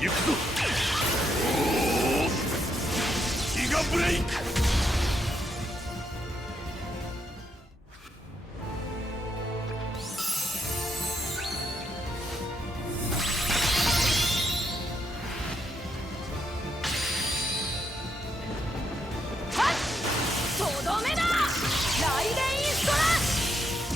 行くぞ。ギガブレイク。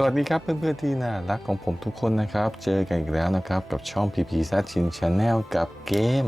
สวัสดีครับเพื่อนๆที่น่ารักของผมทุกคนนะครับ เจอกันอีกแล้วนะครับ กับช่อง PP s a t c h i n Channel กับเกม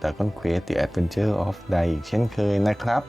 Dragon Quest The Adventure of Dai อีกเช่นเคยนะครับ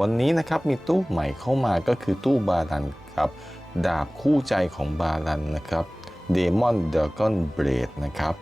วันนี้นะครับมีตู้ใหม่เข้ามาก็คือตู้บาลันครับ ดาบคู่ใจของบาลันนะครับ Demon Dragon Blade นะครับ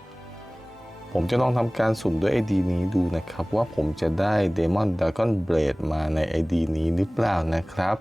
ผมจะลองทำการสุ่มด้วย ID นี้ดูนะครับ ว่าผมจะได้ Demon Dragon Blade มาใน ID นี้หรือเปล่านะครับ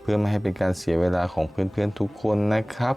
เพื่อไม่ให้เป็นการเสียเวลาของเพื่อนๆทุกคนนะครับ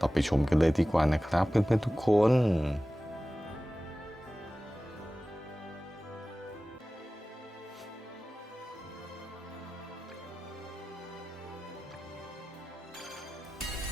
ต่อไปชมกันเลยดีกว่านะครับ เพื่อนๆทุกคน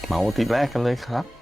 เมาติแรกกันเลยครับ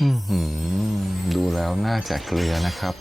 ดูแล้วน่าจะเกลือนะครับ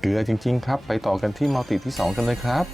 เกลือจริง ๆ ครับ ไปต่อกันที่มัลติที่ 2 กันเลยครับ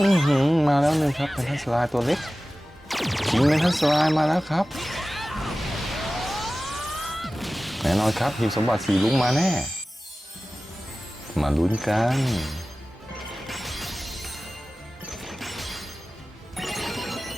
อือหือมาแล้วหนึ่งครับเป็นทัศลายตัวเล็กขิงเป็นทัศลายมาแล้วครับ แน่นอนครับหีบสมบัติสีลุงมาแน่ มาลุ้นกัน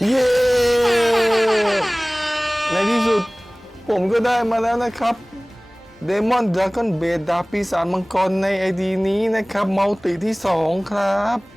เย้ ในที่สุดผมก็ได้มาแล้วนะครับเดมอนดราก้อนเบดดาปีศาจมังกรในไอดีนี้นะครับมัลติที่ 2 ครับ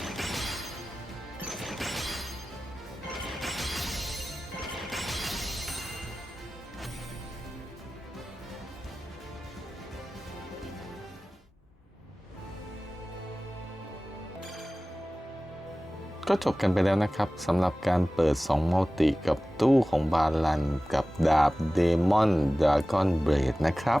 ก็จบกันไปแล้วนะครับสำหรับการเปิด 2 มัลติกับตู้ของบาลัน กับดาบเดมอนดราก้อนเบรดนะครับ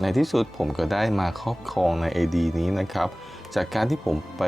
ในที่สุดผมก็ได้มาครอบครองใน AD นี้นะครับ จากการที่ผมไป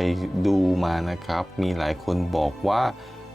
ดูมานะครับ มีหลายคนบอกว่า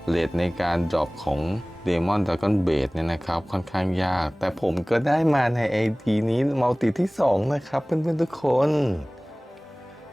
เลทในการดรอปของ Demon Dragon b a d เนี่ยนะครับ ค่อนข้างยาก แต่ผมก็ได้มาใน AD นี้มัลติที่ 2 นะครับ เพื่อนๆทุกคน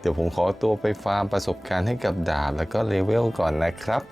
ดี๋ยวผมขอตัวไปฟาร์มประสบการณ์ให้กับดาบแล้วก็เลเวลก่อนนะครับ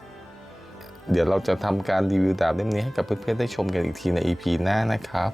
เดี๋ยวเราจะทำการรีวิวดาบเล่มนี้ให้กับเพื่อนๆได้ชมกันอีกทีใน EP หน้านะครับ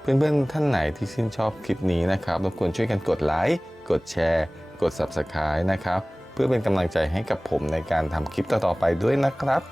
เพื่อนๆท่านไหนที่ชื่นชอบคลิปนี้นะครับรบกวนช่วยกันกดไลค์กดแชร์ กด Subscribe นะครับ เพื่อเป็นกำลังใจให้กับผมในการทำคลิปต่อๆไปด้วยนะครับ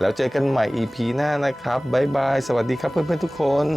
แล้วเจอกันใหม่ EP หน้านะครับบ๊ายบายสวัสดีครับเพื่อนๆทุกคน